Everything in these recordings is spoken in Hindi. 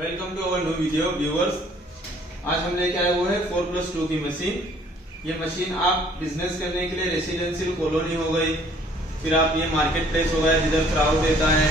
Welcome to our new video viewers आज हम लेके आए हुए हैं फोर प्लस टू की मशीन ये मशीन आप बिज़नेस करने के लिए रेसिडेंशियल कॉलोनी हो गई, फिर आप ये मार्केट प्लेस हो गया, जिधर क्राउड देता है,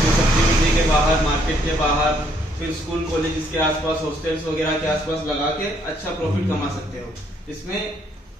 फिर सब्ज़ी मंडी के बाहर मार्केट के बाहर, फिर स्कूल कॉलेज के आसपास हॉस्टल्स वगैरह के आसपास लगा के अच्छा प्रॉफिट कमा सकते हो। इसमें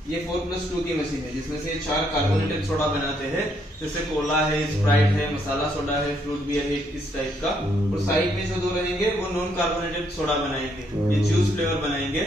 ये फोर प्लस टू की मशीन है जिसमें से चार कार्बोनेटेड सोडा बनाते हैं। जैसे कोला है स्प्राइट है मसाला सोडा है फ्रूट बियर है इस टाइप का। और साइड में जो दो रहेंगे वो नॉन कार्बोनेटेड सोडा बनाएँगे। ये जूस फ्लेवर बनाएँगे।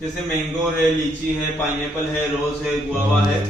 जैसे मैंगो है लीची है पाइनएप्पल है रोज है गुआवा है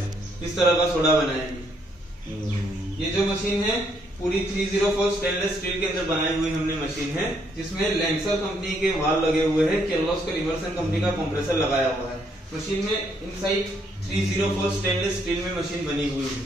इस तरह का सोडा बनाएँगे। ये जो मशीन है पूरी 304 स्टेनलेस स्टील के अंदर बनाई हुई हमने मशीन है जिसमें लेंसर कंपनी के वाल लगे हुए हैं केलोस का रिवर्सन कंपनी का कंप्रेसर लगाया हुआ है। मशीन में इनसाइड 304 स्टेनलेस स्टील में मशीन बनी हुई है।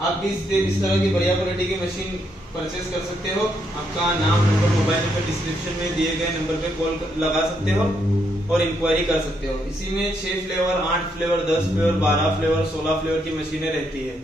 आप भी इस, इस तरह की बढ़िया क्वालिटी की मशीन परचेज कर सकते हो। आपका नाम नंबर मोबाइल नंबर डिस्क्रिप्शन में दिए गए नंबर पे कॉल लगा सकते हो और इंक्वायरी कर सकते हो। इसी में छह फ्लेवर आठ फ्लेवर दस फ्लेवर बारह फ्लेवर सोलह फ्लेवर की मशीनें रहती है।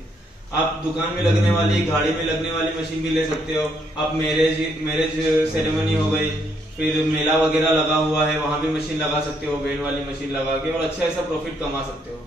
आप दुकान में लगने वाली गाड़ी में लगने वाली मशीन भी ले सकते हो। आप मैरिज मैरिज सेरेमनी हो गई फिर मेला वगैरह लगा हुआ है वहाँ भी मशीन लगा सकते हो बेल वाली मशीन लगा के और अच्छा ऐसा प्रॉफिट कमा सकते हो।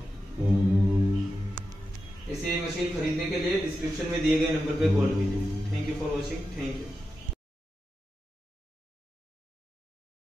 इसे मशीन खरीदने के लिए डिस्क्रिप्शन में दिए गए नंबर पे कॉल कीजिए। Thank you for watching thank you